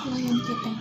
Layan kita.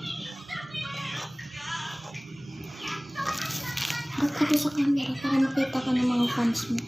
Ba't ka sa camera para makita ka ng mga fans mo?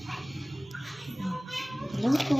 Hello po.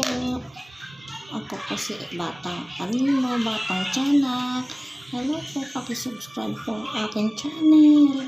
Ako po si Batang Anino, Batang Tiyanak. Hello po, pakisubscribe po ang aking channel.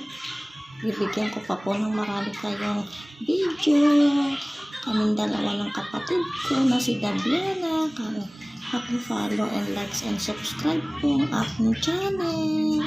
Bibigyan ko pa po ng marami kayong video. Kaming dalawa ng kapatid ko na si Dabiana. Kaya paki-follow and likes and subscribe po ang aking channel.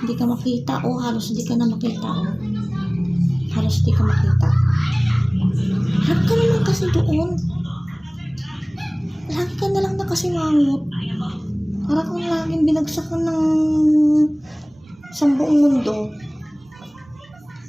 Hindi ka makita. Oh, halos hindi ka na makita. Oh. Halos hindi ka makita. Harap ka naman kasi doon. Lagi ka na lang nakasimangot. Para kang laging binagsakan ng isang buong mundo.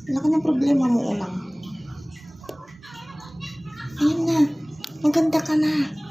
Wala ka ng problema mo ulang. Ayun na. Maganda ka na.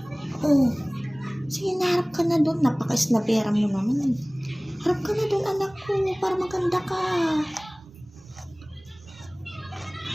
Oo. Sige, naharap ka na doon. Napaka-snabera mo naman. Harap ka na doon, anak ko, para maganda ka.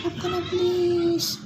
Harap ka na, please.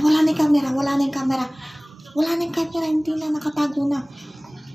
Wala na yung camera, wala na yung camera. Wala na yung camera, hindi na, nakatago na.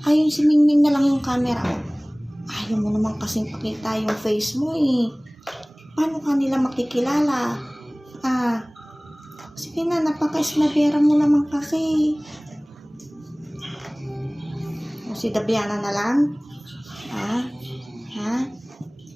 Ayun, si Mingming na lang yung camera. Oh. Ayaw mo naman kasing pakita yung face mo eh. Paano ka nila makikilala? Ah, sige na, napaka-snabera mo naman kasi. O, si Dabiana na lang? Ha? Ha?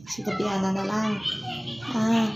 Si Dabiana na lang? Ah.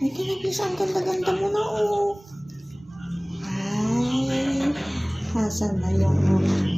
Ay, kinabis, ang ganda-ganda mo na, oh. Ay, asan na yung,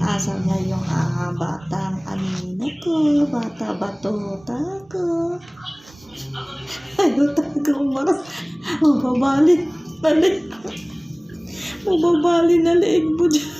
asan na yung ah, batang anino ko, bata batuta ko. Ay, talaga umaras. Mababali. Balik. Mababali na leeg mo dyan.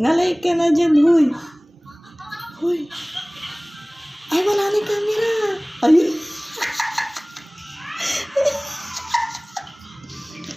Ngalay ka na dyan, huy. Huy. Ay, wala na camera. Ayun.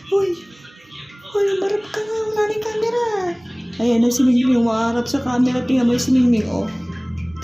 Huy. Huy, marap ka na. Wala na camera. Ayan na si Mingming umaharap sa camera. Tingnan mo yung si Mingming, oh.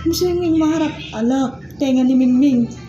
Tingnan mo si Mingming umaharap. Ala, tenga ni Mingming.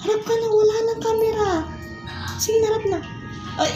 Harap ka na. Wala na camera. Sige, harap na. Ay.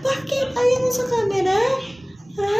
Bakit? Ayaw mo sa camera? Ha?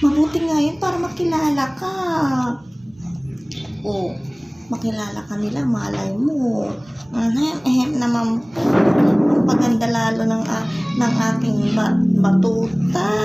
Mabuti nga yun para makilala ka. Oh, makilala ka nila, malay mo. Ahem, ehem naman po. Ang paganda lalo ng, ah, ng aking ba- batuta.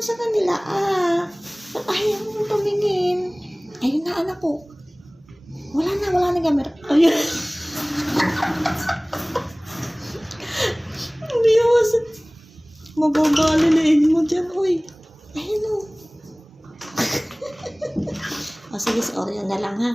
Naman sa kanila ah. Ba't ayaw mo tumingin? Ayun na anak ko. Wala na, wala na camera. Ayun. Sa... Mababali na mo dyan, uy. Ayun o. o sige, si Oreo na lang ha.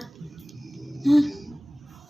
Ha?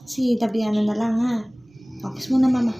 Si Dabiana na lang ha. O, kiss mo na mama.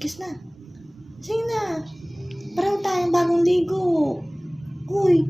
Kiss na. Sige na. Parang tayong bagong ligo. Uy.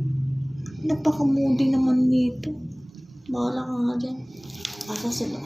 Napaka-moody naman nito. Bahala ka nga dyan. Asa sila?